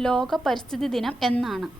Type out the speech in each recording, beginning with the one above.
ലോക പരിസ്ഥിതി ദിനം എന്നാണ്.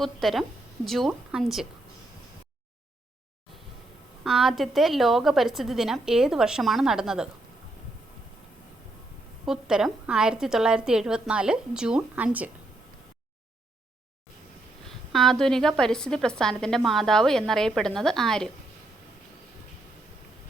ഉത്തരം ജൂൺ അഞ്ച്. ആദ്യത്തെ ലോക പരിസ്ഥിതി ദിനം ഏത് വർഷമാണ് നടന്നത്? ഉത്തരം ആയിരത്തി തൊള്ളായിരത്തി എഴുപത്തിനാല് ജൂൺ അഞ്ച്. ആധുനിക പരിസ്ഥിതി പ്രസ്ഥാനത്തിന്റെ മാതാവ് എന്നറിയപ്പെടുന്നത് ആര്?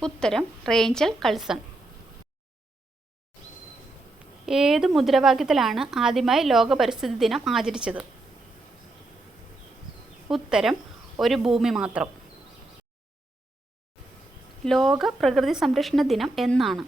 ഉത്തരം റേഞ്ചൽ കൾസൺ. ഏത് മുദ്രാവാക്യത്തിലാണ് ആദ്യമായി ലോക പരിസ്ഥിതി ദിനം ആചരിച്ചത്? ഉത്തരം ഒരു ഭൂമി മാത്രം. ലോക പ്രകൃതി സംരക്ഷണ ദിനം എന്നാണ്.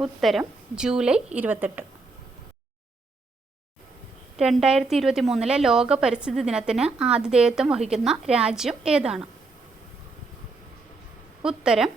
ഉത്തരം ജൂലൈ ഇരുപത്തെട്ട്. രണ്ടായിരത്തി ഇരുപത്തി മൂന്നിലെ ലോക പരിസ്ഥിതി ദിനത്തിന് ആതിഥേയത്വം വഹിക്കുന്ന രാജ്യം ഏതാണ്? ഉത്തരം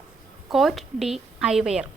കോറ്റ് ഡി ഐവയർ.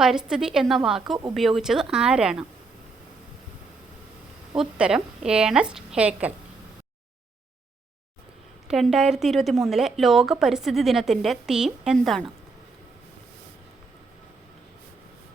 പരിസ്ഥിതി എന്ന വാക്ക് ഉപയോഗിച്ചത് ആരാണ്? ഉത്തരം ഏണസ്റ്റ് ഹേക്കൽ. രണ്ടായിരത്തി ഇരുപത്തി മൂന്നിലെ ലോക പരിസ്ഥിതി ദിനത്തിന്റെ തീം എന്താണ്?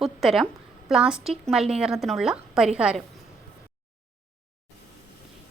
ഉത്തരം പ്ലാസ്റ്റിക് മലിനീകരണത്തിനുള്ള പരിഹാരം.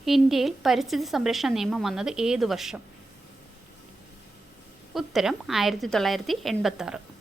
ഇന്ത്യയിൽ പരിസ്ഥിതി സംരക്ഷണ നിയമം വന്നത് ഏതു വർഷം? ഉത്തരം ആയിരത്തി തൊള്ളായിരത്തി എൺപത്തി ആറ്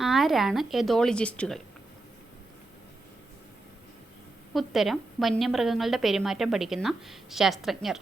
ആരാണ് എതോളജിസ്റ്റുകൾ? ഉത്തരം വന്യമൃഗങ്ങളുടെ പെരുമാറ്റം പഠിക്കുന്ന ശാസ്ത്രജ്ഞർ.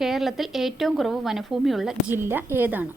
കേരളത്തിൽ ഏറ്റവും കുറവ് വനഭൂമിയുള്ള ജില്ല ഏതാണ്?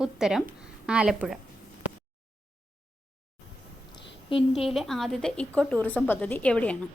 ഉത്തരം ആലപ്പുഴ. ഇന്ത്യയിലെ ആദ്യത്തെ ഇക്കോ ടൂറിസം പദ്ധതി എവിടെയാണ്?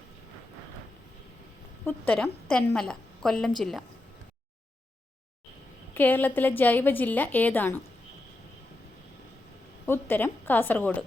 ഉത്തരം തെന്മല കൊല്ലം ജില്ല. കേരളത്തിലെ ജൈവ ജില്ല ഏതാണ്? ഉത്തരം കാസർഗോഡ്.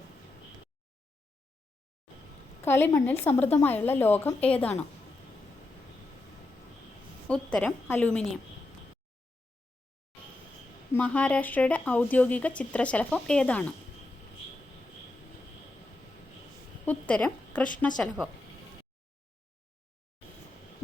കളിമണ്ണിൽ സമൃദ്ധമായുള്ള ലോകം ഏതാണ്? ഉത്തരം അലൂമിനിയം. മഹാരാഷ്ട്രയുടെ ഔദ്യോഗിക ചിത്രശലഭം ഏതാണ്? ഉത്തരം കൃഷ്ണശലഭം.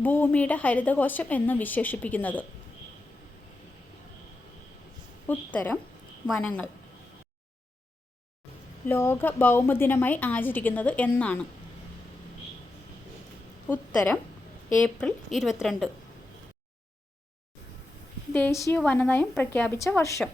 ഭൂമിയുടെ ഹരിതകോശം എന്ന് വിശേഷിപ്പിക്കുന്നത്. ഉത്തരം വനങ്ങൾ. ലോക ഭൗമദിനമായി ആചരിക്കുന്നത് എന്നാണ്. ഉത്തരം ഏപ്രിൽ ഇരുപത്തിരണ്ട്. ദേശീയ വനനയം പ്രഖ്യാപിച്ച വർഷം.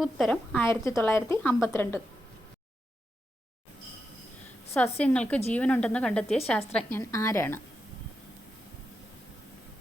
ഉത്തരം ആയിരത്തി തൊള്ളായിരത്തി അമ്പത്തിരണ്ട് സസ്യങ്ങൾക്ക് ജീവനുണ്ടെന്ന് കണ്ടെത്തിയ ശാസ്ത്രജ്ഞൻ ആരാണ്?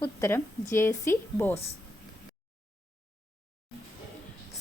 ഉത്തരം J C Bose.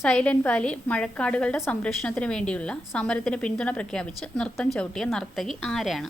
Silent Valley മഴക്കാടുകളുടെ സംരക്ഷണത്തിന് വേണ്ടിയുള്ള സമരത്തിന് പിന്തുണ പ്രഖ്യാപിച്ച് നൃത്തം ചവിട്ടിയ നർത്തകി ആരാണ്?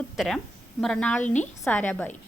ഉത്തരം Mrinalini Sarabhai.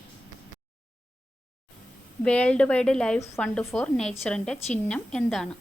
World wide life fund for നേച്ചറിന്റെ ചിഹ്നം എന്താണ്?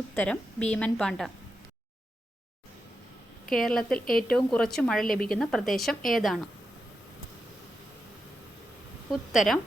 ഉത്തരം ഭീമൻ പാണ്ട കേരളത്തിൽ ഏറ്റവും കുറച്ച് മഴ ലഭിക്കുന്ന പ്രദേശം ഏതാണ്? ഉത്തരം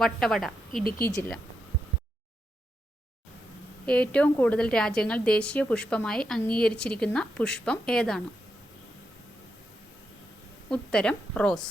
വട്ടവട ഇടുക്കി ജില്ല. ഏറ്റവും കൂടുതൽ രാജ്യങ്ങൾ ദേശീയ പുഷ്പമായി അംഗീകരിച്ചിരിക്കുന്ന പുഷ്പം ഏതാണ്? ഉത്തരം റോസ്.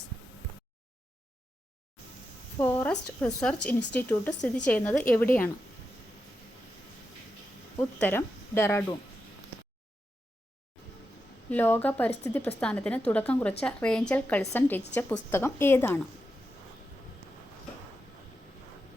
ഫോറസ്റ്റ് റിസർച്ച് ഇൻസ്റ്റിറ്റ്യൂട്ട് സ്ഥിതി ചെയ്യുന്നത് എവിടെയാണ്? ഉത്തരം ഡെറാഡൂൺ. ലോക പരിസ്ഥിതി പ്രസ്ഥാനത്തിന് തുടക്കം കുറിച്ച റേഞ്ചൽ കൾസൺ രചിച്ച പുസ്തകം ഏതാണ്?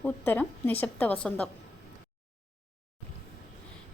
ഉത്തരം നിശബ്ദ വസന്തം.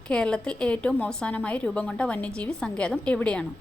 കേരളത്തിൽ ഏറ്റവും അവസാനമായി രൂപം കൊണ്ട വന്യജീവി സങ്കേതം എവിടെയാണ്?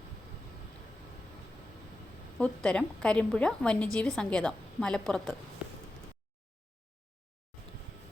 ഉത്തരം കരിമ്പുഴ വന്യജീവി സങ്കേതം മലപ്പുറത്ത്.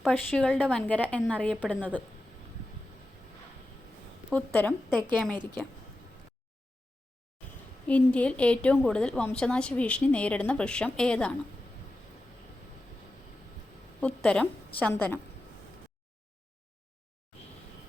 പക്ഷികളുടെ വൻകര എന്നറിയപ്പെടുന്നത്. ഉത്തരം തെക്കേ അമേരിക്ക. ഇന്ത്യയിൽ ഏറ്റവും കൂടുതൽ വംശനാശ ഭീഷണി നേരിടുന്ന വൃക്ഷം ഏതാണ്? ഉത്തരം ചന്ദനം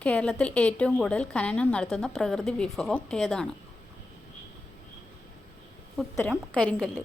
കേരളത്തിൽ ഏറ്റവും കൂടുതൽ ഖനനം നടത്തുന്ന പ്രകൃതി വിഭവം ഏതാണ്? ഉത്തരം കരിങ്കല്ല്.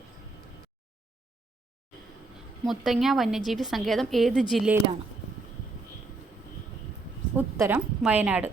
മുത്തങ്ങ വന്യജീവി സങ്കേതം ഏത് ജില്ലയിലാണ്? ഉത്തരം വയനാട്.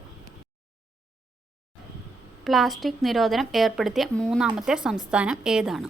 പ്ലാസ്റ്റിക് നിരോധനം ഏർപ്പെടുത്തിയ മൂന്നാമത്തെ സംസ്ഥാനം ഏതാണ്?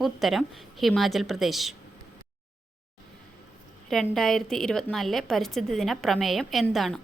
ഉത്തരം ഹിമാചൽ പ്രദേശ്. രണ്ടായിരത്തി ഇരുപത്തിനാലിലെ പരിസ്ഥിതി ദിന പ്രമേയം എന്താണ്?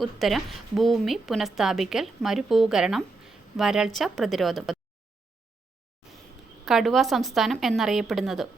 ഉത്തരം ഭൂമി പുനഃസ്ഥാപിക്കൽ മരുഭൂകരണം വരൾച്ച പ്രതിരോധം. കടുവ സംസ്ഥാനം എന്നറിയപ്പെടുന്നത്.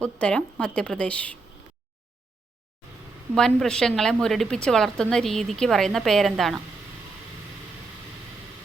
ഉത്തരം മധ്യപ്രദേശ്. വൻവൃക്ഷങ്ങളെ മുരടിപ്പിച്ച് വളർത്തുന്ന രീതിക്ക് പറയുന്ന പേരെന്താണ്?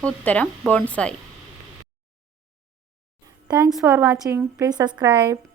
ഉത്തരം bonsai. Thanks for watching please subscribe